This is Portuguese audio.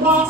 my